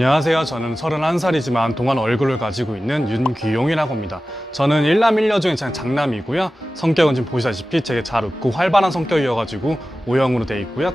안녕하세요. 저는 31살이지만 동안 얼굴을 가지고 있는 윤귀용이라고 합니다. 저는 일남 일녀 중에 장남이고요. 성격은 지금 보시다시피 되게 잘 웃고 활발한 성격이어가지고 O형으로 돼 있고요.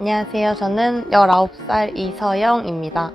안녕하세요. 저는 19살 이서영입니다.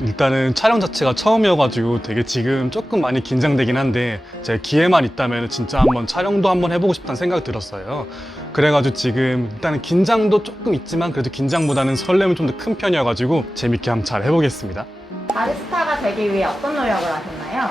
일단은 촬영 자체가 처음이어가지고 되게 지금 조금 많이 긴장되긴 한데 제 기회만 있다면 진짜 한번 촬영도 한번 해보고 싶다는 생각이 들었어요. 그래가지고 지금 일단은 긴장도 조금 있지만 그래도 긴장보다는 설렘은 좀더 큰 편이어가지고 재밌게 한번 잘 해보겠습니다. 바리스타가 되기 위해 어떤 노력을 하셨나요?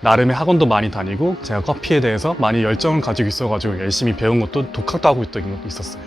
나름의 학원도 많이 다니고 제가 커피에 대해서 많이 열정을 가지고 있어가지고 열심히 배운 것도 독학도 하고 있던 것도 있었어요.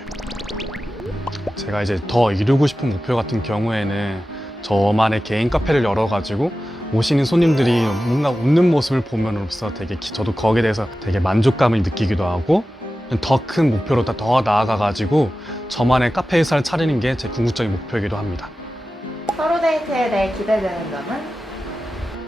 제가 이제 더 이루고 싶은 목표 같은 경우에는 저만의 개인 카페를 열어가지고 오시는 손님들이 뭔가 웃는 모습을 보면으로써 되게 기- 저도 거기에 대해서 되게 만족감을 느끼기도 하고 더 큰 목표로 더- 더 나아가가지고 저만의 카페 회사를 차리는 게 제 궁극적인 목표이기도 합니다. 서로 데이트에 대해 기대되는 점은?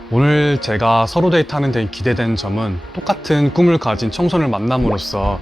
오늘 제가 서로 데이트 하는 데 기대되는 점은 똑같은 꿈을 가진 청소년을 만남으로써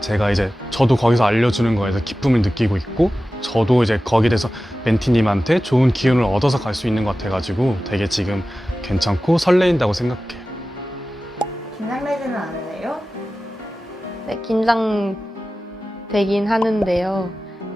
제가 이제 저도 거기서 알려주는 거에서 기쁨을 느끼고 있고 저도 이제 거기에 대해서 멘티님한테 좋은 기운을 얻어서 갈 수 있는 것 같아가지고 되게 지금 괜찮고 설레인다고 생각해요. 긴장되지는 않으세요? 네, 긴장되긴 하는데요.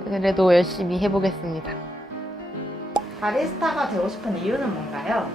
그래도 열심히 해보겠습니다. 바리스타가 되고 싶은 이유는 뭔가요?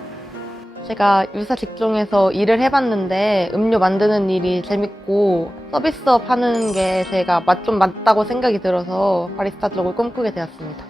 제가 유사 직종에서 일을 해봤는데 음료 만드는 일이 재밌고 서비스업 하는 게 제가 맛 좀 맞다고 생각이 들어서 바리스타 쪽을 꿈꾸게 되었습니다.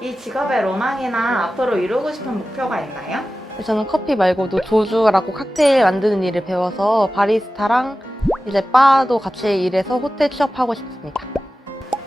이 직업의 로망이나 앞으로 이루고 싶은 목표가 있나요? 저는 커피 말고도 조주라고 칵테일 만드는 일을 배워서 바리스타랑 이제 바도 같이 일해서 호텔 취업하고 싶습니다.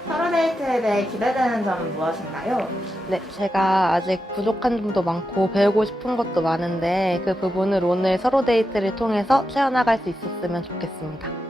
서로 데이트에 대해 기대되는 점은 무엇인가요? 네, 제가 아직 부족한 점도 많고 배우고 싶은 것도 많은데 그 부분을 오늘 서로 데이트를 통해서 채워나갈 수 있었으면 좋겠습니다.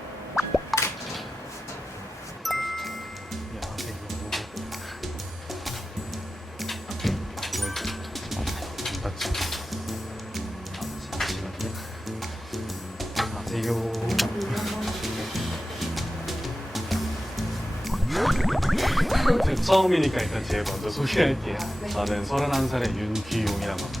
처음이니까 일단 제일 먼저 소개할게요. 저는 31살의 윤귀용이라고 합니다.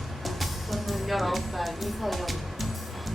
저는 19살 이서영.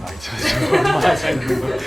나이 차이가 얼마나 차이 나는 거야?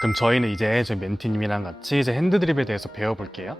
그럼 저희는 이제 저희 멘티님이랑 같이 이제 핸드드립에 대해서 배워볼게요.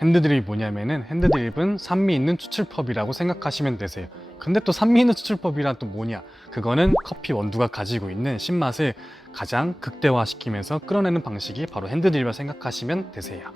핸드드립이 뭐냐면은 핸드드립은 산미 있는 추출법이라고 생각하시면 되세요. 근데 또 산미 있는 추출법이란 또 뭐냐? 그거는 커피 원두가 가지고 있는 신맛을 가장 극대화시키면서 끌어내는 방식이 바로 핸드드립이라고 생각하시면 되세요.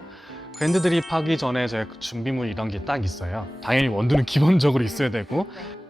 그 핸드드립 하기 전에 저희 그 준비물 이런 게 딱 있어요. 당연히 원두는 기본적으로 있어야 되고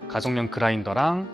가정용 그라인더랑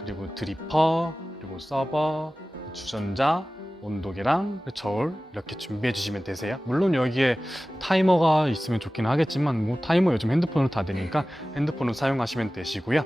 그리고 드리퍼 그리고 서버 주전자 온도계랑 저울 이렇게 준비해 주시면 되세요 물론 여기에 타이머가 있으면 좋긴 하겠지만 뭐 타이머 요즘 핸드폰으로 다 되니까 핸드폰을 사용하시면 되시고요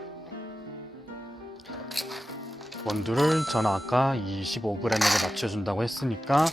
원두를 저는 아까 25g으로 맞춰준다고 했으니까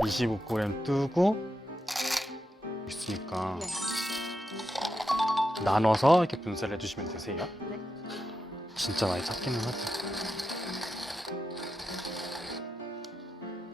25g 뜨고 있으니까 나눠서 이렇게 분쇄를 해주시면 되세요. 네. 진짜 많이 삭기는 하죠.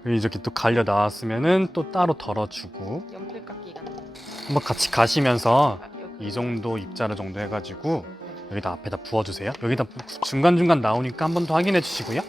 이렇게 또 갈려 나왔으면은 또 따로 덜어주고 연필 깎기가 한번 같이 가시면서 이 정도 입자로 정도 해가지고 여기다 앞에다 부어주세요. 여기다 부- 중간중간 나오니까 한 번 더 확인해 주시고요.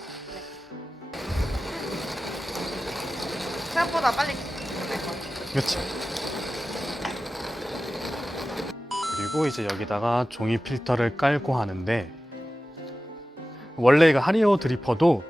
생각보다 빨리 끝날 것 같아요. 그렇지. 그리고 이제 여기다가 종이 필터를 깔고 하는데 원래 이거 하리오 드리퍼도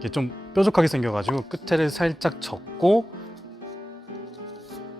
이게 좀 뾰족하게 생겨가지고 끝에를 살짝 접고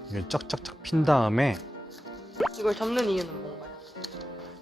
이게 쫙쫙쫙 핀 다음에 이걸 접는 이유는 뭔가요?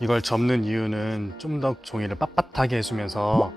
이걸 접는 이유는 좀 더 종이를 빳빳하게 해주면서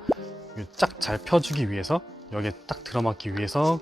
쫙 잘 펴주기 위해서 여기에 딱 들어맞기 위해서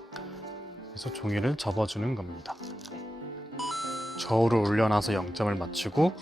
그래서 종이를 접어주는 겁니다. 저울을 올려놔서 0점을 맞추고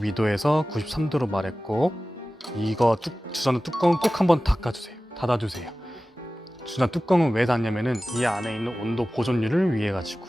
92도에서 93도로 말했고 이거 뚝, 주전의 뚜껑은 꼭 한번 닦아주세요. 닫아주세요. 주나 뚜껑은 왜 닫냐면은 이 안에 있는 온도 보존율을 위해 가지고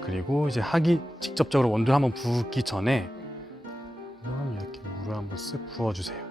그리고 이제 하기 직접적으로 원두를 한번 붓기 전에 이렇게 물을 한번 쓱 부어주세요.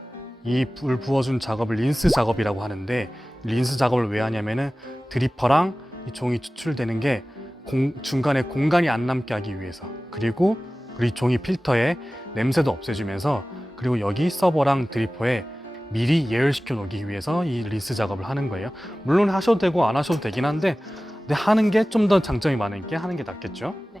이 불 부어준 작업을 린스 작업이라고 하는데 린스 작업을 왜 하냐면은 드리퍼랑 이 종이 추출되는 게 공- 중간에 공간이 안 남게 하기 위해서 그리고 우리 종이 필터에 냄새도 없애주면서 그리고 여기 서버랑 드리퍼에 미리 예열시켜 놓기 위해서 이 린스 작업을 하는 거예요. 물론 하셔도 되고 안 하셔도 되긴 한데 근데 하는 게 좀 더 장점이 많은 게 하는 게 낫겠죠? 네.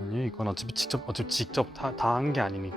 아니 이건 어차피 직접 어차피 직접 다 한 게 아니니까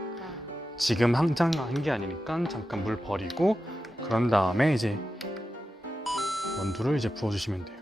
지금 항상 한 게 아니니까 잠깐 물 버리고 그런 다음에 이제 원두를 이제 부어주시면 돼요.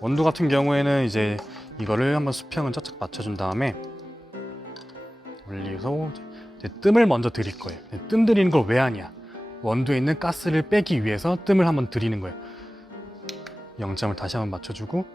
원두 같은 경우에는 이제 이거를 한번 수평은 쫙쫙 맞춰준 다음에 올리고 뜸을 먼저 드릴 거예요. 뜸 들이는 걸 왜 하냐? 원두에 있는 가스를 빼기 위해서 뜸을 한번 드리는 거예요. 0점을 다시 한번 맞춰주고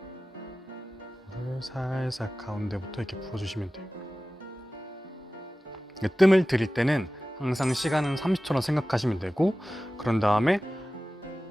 살살 가운데부터 이렇게 부어주시면 돼요. 이 뜸을 들일 때는 항상 시간은 30초라 생각하시면 되고 그런 다음에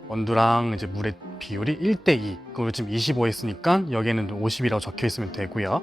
원두랑 이제 물의 비율이 1대2 그걸 지금 25 했으니까 여기에는 50이라고 적혀 있으면 되고요.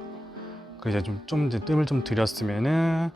그 이제 좀, 좀 이제 뜸을 좀 들였으면은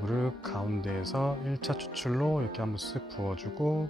물을 가운데에서 1차 추출로 이렇게 한번 쓱 부어주고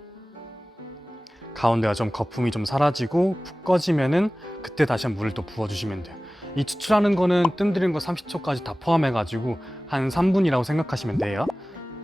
가운데가 좀 거품이 좀 사라지고 푹 꺼지면은 그때 다시 한 물을 또 부어주시면 돼요. 이 추출하는 거는 뜸 들이는 거 30초까지 다 포함해 가지고 한 3분이라고 생각하시면 돼요.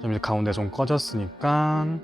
좀 이제 가운데 좀 꺼졌으니까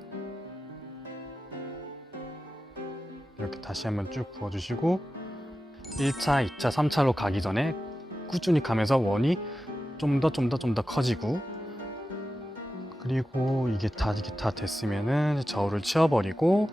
이렇게 다시 한번 쭉 부어주시고 1차, 2차, 3차로 가기 전에 꾸준히 가면서 원이 좀 더 좀 더 좀 더 커지고 그리고 이게 다 이게 다 됐으면은 저울을 치워버리고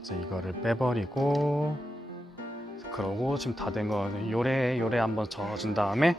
이제 이거를 빼버리고 그러고 지금 다 된 거 요래 요래 한번 저어준 다음에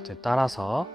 이제 따라서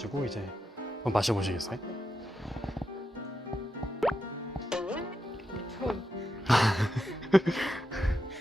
따라가지고 이제 한번 마셔보시겠어요?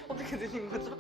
어떻게 드신 거죠?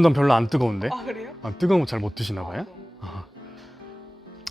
난 별로 안 뜨거운데? 아 그래요? 아, 뜨거운 거 잘 못 드시나 봐요? 아.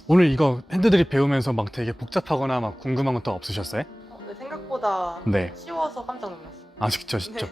오늘 이거 핸드드립 배우면서 막 되게 복잡하거나 막 궁금한 건또 없으셨어요? 어, 네, 생각보다 네. 쉬워서 깜짝 놀랐어요. 아 진짜 진짜. 네.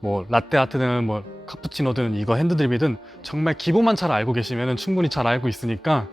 뭐 라떼 아트든 뭐 카푸치노든 이거 핸드드립이든 정말 기본만 잘 알고 계시면 충분히 잘 알고 있으니까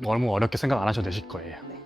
너무 어렵게 생각 안 하셔도 되실 거예요. 네.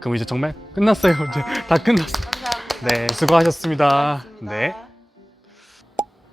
그럼 이제 정말 끝났어요. 이제 다 끝났어. 감사합니다. 네, 수고하셨습니다. 고맙습니다. 네.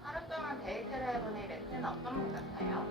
하루 동안 데이트를 해본 이 매트는 어떤 분 같아요?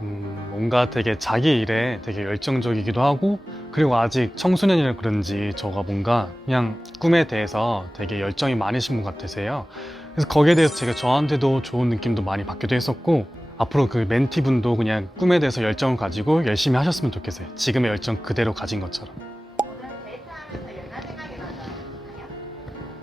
음, 뭔가 되게 자기 일에 되게 열정적이기도 하고 그리고 아직 청소년이라 그런지 저가 뭔가 그냥 꿈에 대해서 되게 열정이 많으신 분 같으세요. 그래서 거기에 대해서 제가 저한테도 좋은 느낌도 많이 받기도 했었고 앞으로 그 멘티분도 그냥 꿈에 대해서 열정을 가지고 열심히 하셨으면 좋겠어요. 지금의 열정 그대로 가진 것처럼.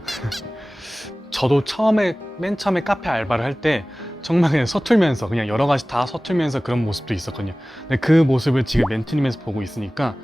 저도 처음에 맨 처음에 카페 알바를 할 때 정말 그냥 서툴면서 그냥 여러 가지 다 서툴면서 그런 모습도 있었거든요. 근데 그 모습을 지금 멘티님에서 보고 있으니까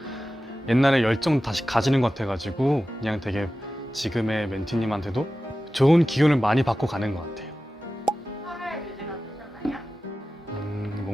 옛날에 열정 다시 가지는 것 같아가지고 그냥 되게 지금의 멘티님한테도 좋은 기운을 많이 받고 가는 것 같아요.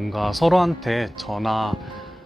뭔가 서로한테 저나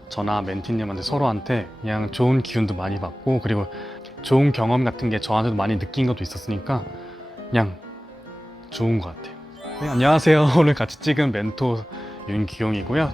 저나 멘티님한테 서로한테 그냥 좋은 기운도 많이 받고 그리고 좋은 경험 같은 게 저한테도 많이 느낀 것도 있었으니까 그냥 좋은 것 같아요. 네, 안녕하세요. 오늘 같이 찍은 멘토 윤기용이고요.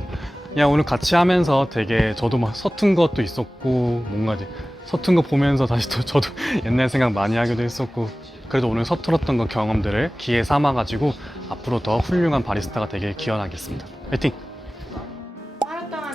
그냥 오늘 같이 하면서 되게 저도 막 서툰 것도 있었고 뭔가 이제 서툰 거 보면서 다시 또 저도 옛날 생각 많이 하기도 했었고 그래도 오늘 서툴었던 거 경험들을 기회 삼아가지고 앞으로 더 훌륭한 바리스타가 되길 기원하겠습니다. 화이팅!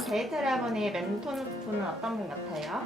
데이트를 해본 이 멘토분은 어떤 분 같아요?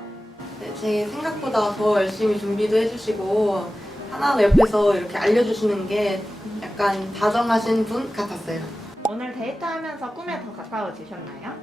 네, 제 생각보다 더 열심히 준비도 해주시고 하나하나 옆에서 이렇게 알려주시는 게 약간 다정하신 분 같았어요. 오늘 데이트하면서 꿈에 더 가까워지셨나요?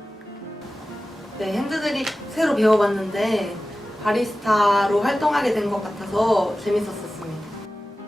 네, 핸드드립 새로 배워봤는데 바리스타로 활동하게 된 것 같아서 재밌었었습니다.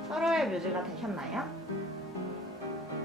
서로의 뮤즈가 되셨나요?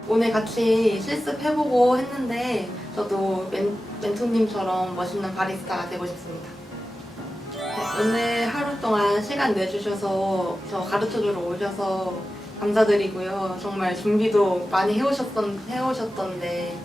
오늘 같이 실습해보고 했는데 저도 멘, 멘토님처럼 멋있는 바리스타가 되고 싶습니다. 네, 오늘 하루 동안 시간 내주셔서 저 가르쳐주러 오셔서 감사드리고요. 정말 준비도 많이 해오셨던, 해오셨던데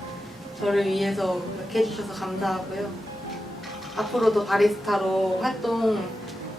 저를 위해서 그렇게 해주셔서 감사하고요. 앞으로도 바리스타로 활동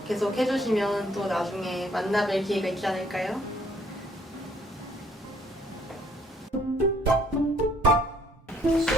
계속 해주시면 또 나중에 만나뵐 기회가 있지 않을까요?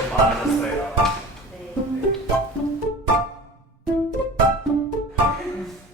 수고 많으셨어요. 네.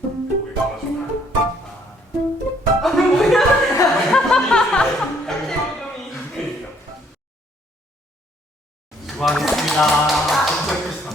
목에 걸어줄까요? 수고하셨습니다. 진짜 크시다.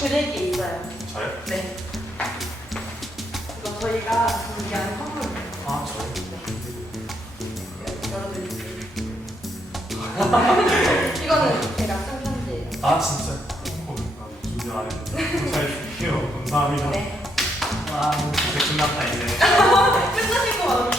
드릴 게 있어요. 저요? 네. 이거 저희가 준비한 선물이에요. 아, 저요? 열어드릴 아 진짜. 준비 안 해도 감사해요. 감사합니다. 네. 아, 와, 끝났다 이제. 끝나신 거 맞아요.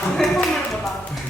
선물보다.